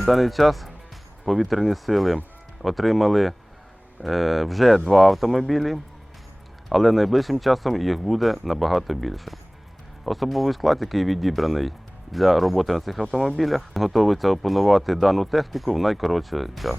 даний час повітряні сили отримали е, вже два автомобілі, але найближчим часом їх буде набагато більше. Особовий склад, який відібраний для роботи на цих автомобілях, готовиться опанувати дану техніку в найкоротший час.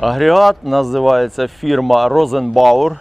Агрегат називається фірма е,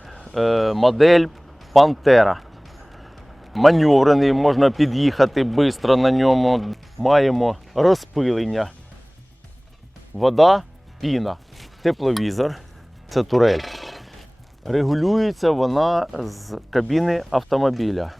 модель Pantera. Маневрений, можна під'їхати швидко на ньому. Маємо розпилення. Вода, піна, тепловізор. Це турель. Регулюється вона з кабіни автомобіля.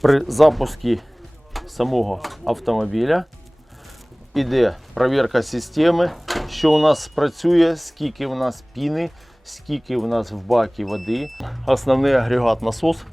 При запуску самого автомобіля іде перевірка системи, що у нас працює, скільки у нас піни, скільки у нас в бакі води. Основний агрегат насос,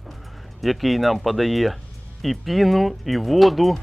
який нам подає і піну, і воду.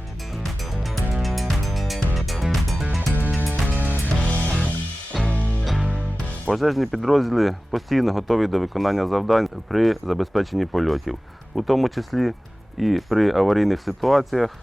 Пожежні підрозділи постійно готові до виконання завдань при забезпеченні польотів, у тому числі і при аварійних ситуаціях,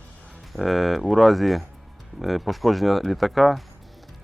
е, у разі е, пошкодження літака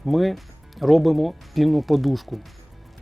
ми робимо пінну подушку.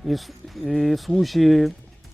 І, в- і в случаї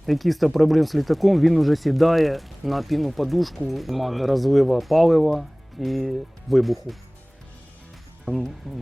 якихось проблем з літаком він вже сідає на пінну подушку, немає розлива палива і вибуху.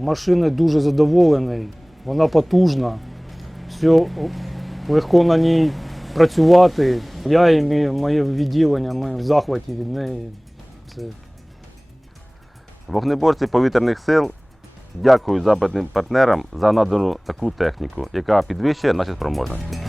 Машина дуже задоволений, вона потужна, все легко на ній працювати. Я і моє відділення, ми в захваті від неї. Це Вогнеборці повітряних сил дякують западним партнерам за надану таку техніку, яка підвищує наші спроможності.